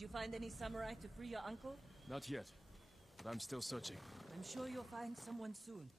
Did you find any samurai to free your uncle? Not yet, but I'm still searching. I'm sure you'll find someone soon.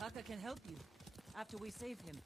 Taka can help you, after we save him.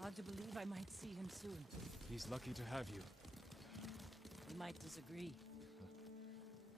Hard to believe I might see him soon. He's lucky to have you. He might disagree.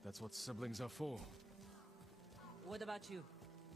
That's what siblings are for. What about you?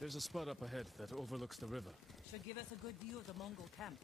There's a spot up ahead that overlooks the river. Should give us a good view of the Mongol camp.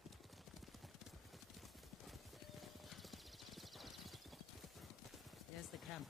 There's the camp.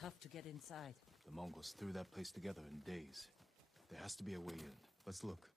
Tough to get inside. The Mongols threw that place together in days. There has to be a way in. Let's look.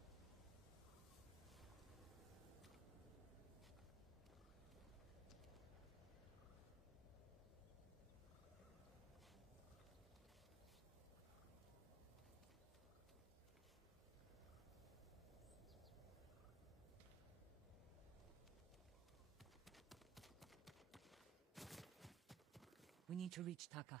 We need to reach Taka,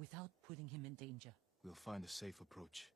without putting him in danger. We'll find a safe approach.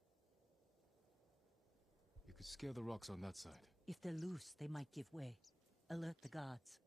You could scale the rocks on that side. If they're loose, they might give way. Alert the guards.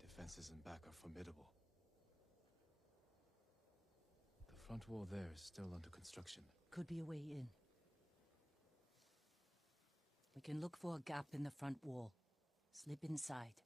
Defenses in back are formidable. The front wall there is still under construction. Could be a way in. We can look for a gap in the front wall. Slip inside.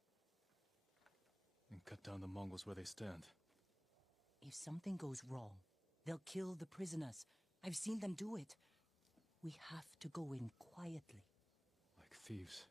And cut down the Mongols where they stand. If something goes wrong, they'll kill the prisoners. I've seen them do it. We have to go in quietly. Like thieves.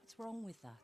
What's wrong with that?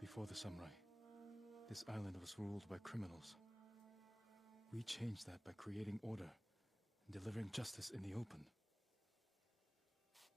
Before the samurai, this island was ruled by criminals. We changed that by creating order and delivering justice in the open.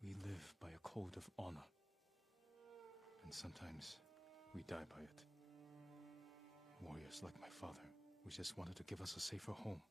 We live by a code of honor. And sometimes we die by it. Warriors like my father, who just wanted to give us a safer home.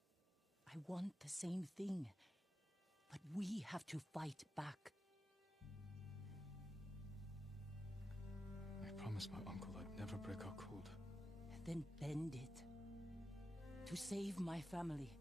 I want the same thing. But we have to fight back. I promised my uncle I'd never break our code. Then bend it. To save my family.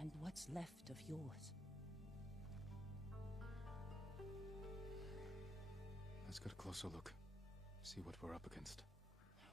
And what's left of yours. Let's get a closer look. See what we're up against.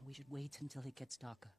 We should wait until it gets darker.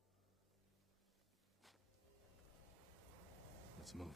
Let's move.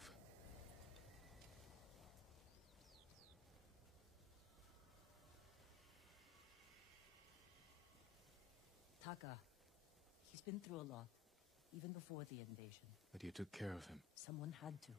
Taka. He's been through a lot, even before the invasion. But you took care of him. Someone had to.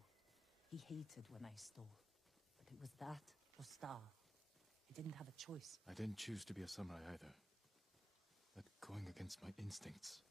He hated when I stole. But it was that or starve. I didn't have a choice. I didn't choose to be a samurai either. But going against my instincts,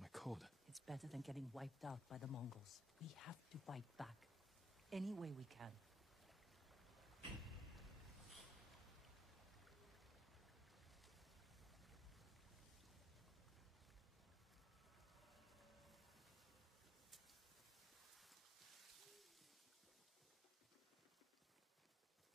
my code. It's better than getting wiped out by the Mongols. We have to fight back. Any way we can.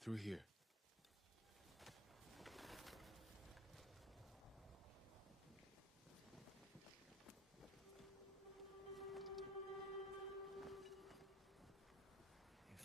Through here.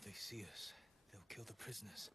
If they see us, they'll kill the prisoners.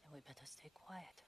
Then we better stay quiet.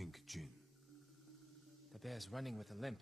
Think, Jin? The bear's running with a limp.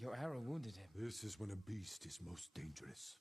Your arrow wounded him. This is when a beast is most dangerous.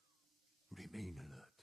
Remain alert.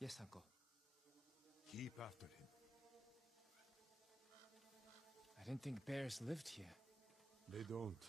Yes, uncle. Keep after him. I didn't think bears lived here. They don't.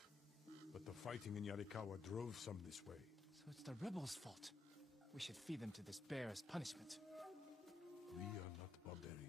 But the fighting in Yarikawa drove some this way. So it's the rebels' fault. We should feed them to this bear as punishment. We are not barbarians,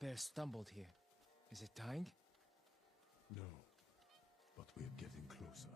bear stumbled here. Is it dying? No. But we're getting closer.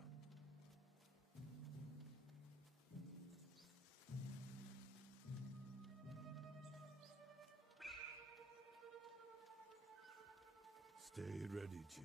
Stay ready, Jin.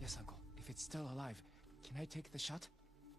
Yes, uncle. If it's still alive, can I take the shot?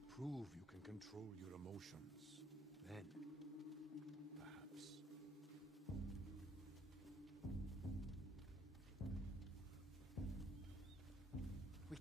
Prove you can control your emotions. Then,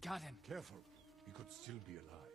Got him. Careful. He could still be alive.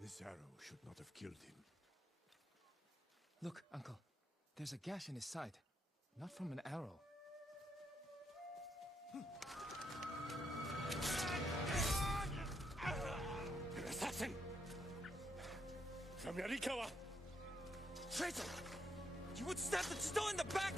This arrow should not have killed him. Look, uncle. There's a gash in his side. Not from an arrow. An assassin! From Yarikawa! Traitor! You would stab the Jito in the back!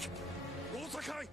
Rosakai!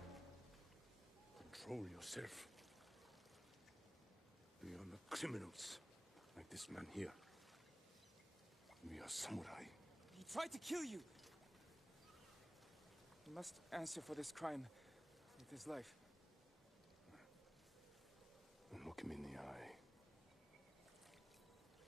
Control yourself. We are not criminals, like this man here. We are samurai. He tried to kill you! He must answer for this crime with his life. And look him in the eye.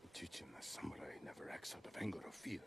And teach him that samurai never acts out of anger or fear.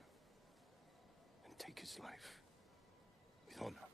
And take his life with honor.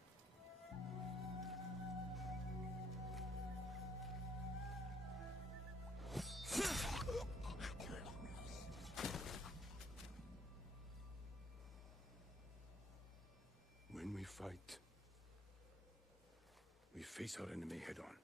We face our enemy head on.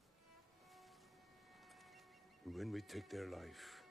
And when we take their life,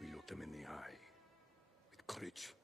we look them in the eye with courage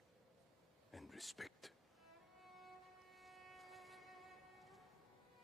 and respect.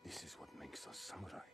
This is what makes us samurai.